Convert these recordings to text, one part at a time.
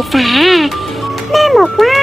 เป็นสีฟ้า แม่บอกว่า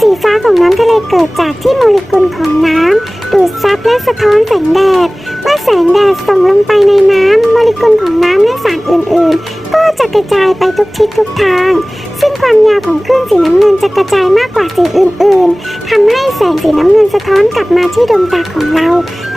สีฟ้าของน้ำทะเลเกิดจากที่โมเลกุลของน้ำดูดซับและสะท้อนแสงแดด เมื่อแสงแดดส่องลงไปในน้ำโมเลกุลของน้ำและสารอื่น ๆ ก็จะกระจายไปทุกทิศทุกทาง ซึ่งความยาวของคลื่นสีน้ำเงินจะกระจายมากกว่าสีอื่น ๆทำให้แสงสีน้ำเงินสะท้อนกลับมาที่ดวงตาของเรา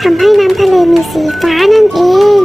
ทำให้น้ำทะเลมีสีฟ้านั่นเอง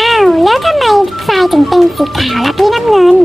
อ้าวแล้วทำไมทรายถึงเป็นสีขาวล่ะพี่น้ำเงิน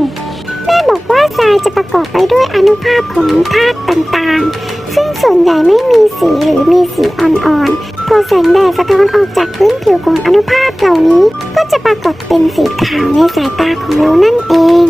แม่บอกว่าทรายจะประกอบไปด้วยอนุภาคของธาตุต่างๆ ซึ่งส่วนใหญ่ไม่มีสีหรือมีสีอ่อนๆพอแสงแดดสะท้อนออกจากพื้นผิวของอนุภาคเหล่านี้ ก็จะปรากฏเป็นสีขาวในสายตาของเรานั่นเอง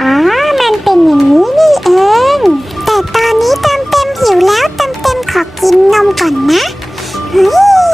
อ๋อ มันเป็นอย่างนี้นี่เอง แต่ตอนนี้เต็มเต็มหิวแล้วเต็มเต็มขอกินนมก่อนนะเฮ้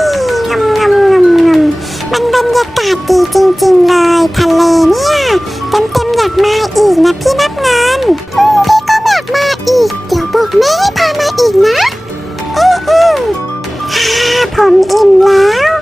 ยงำงำงำงำมันบรรยากาศดีจริง ๆ เลย ทะเลเนี่ย นะพี่นับเงินอืมพี่ก็อยากมาอีก เดี๋ยวบอกแม่ให้พามาอีกนะ อืออือฮ่าผมอิ่มแล้ว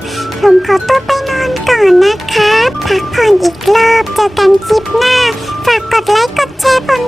ผมขอตัวไปนอนก่อนนะครับ พักผ่อนอีกรอบ เจอกันคลิปหน้า ฝากกดไลค์กดแชร์ผม